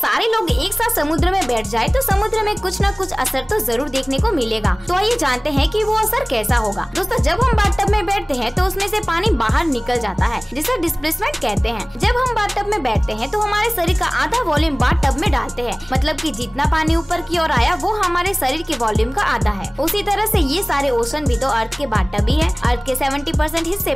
सारे लोग एक साथ समुद्र में बैठ जाए तो समुद्र में कुछ न कुछ असर तो ज़रूर देखने को मिलेगा। तो आइए जानते हैं कि वो असर कैसा होगा। दोस्तों, जब हम बाथटब में बैठते हैं तो उसमें से पानी बाहर निकल जाता है, जिसे डिस्प्लेसमेंट कहते हैं। जब हम बाथटब में बैठते हैं तो हमारे शरीर का आधा वॉल्यूम बाथटब में डालते हैं। मतलब की जितना पानी ऊपर की ओर आया, वो हमारे शरीर के वॉल्यूम का आधा है। उसी तरह ऐसी ये सारे ओशन भी तो अर्थ के बाटब ही है। अर्थ के 70 परसेंट हिस्से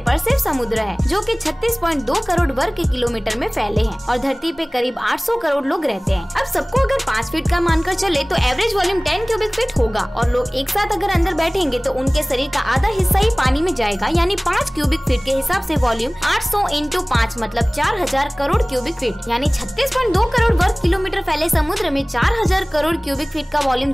पर सिर्फ़ समुद्र है, जो कि 36.2 करोड़ वर्ग किलोमीटर में फैले हैं। और धरती पे करीब 800 करोड़ लोग रहते हैं। अब सबको अगर पाँच फीट का मानकर चले तो average volume ten cubic feet होगा। और लोग एक साथ अगर अंदर बैठेंगे तो उनके शरीर का आधा हिस्सा ही पानी में जाएगा, यानी पाँच क्यूबिक फीट के हिसाब से वॉल्यूम आठ सौ इंटू पाँच मतलब चार हज़ार करोड़ क्यूबिक फीट यानी छत्तीस पॉइंट दो करोड़ वर्ग किलोमीटर फैले समुद्र में चार हज़ार करोड़ क्यूबिक फीट का वॉल्यूम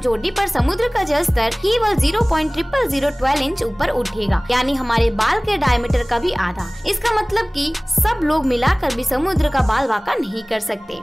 जोड़ने पर समुद्र का जल स्तर केवल zero point triple zero twelve inch ऊपर उठेगा। यानी हमारे बाल के डायमीटर का भी आधा। इसका मतलब कि सब लोग मिलाकर भी समुद्र का बाल वाका नहीं कर सकते।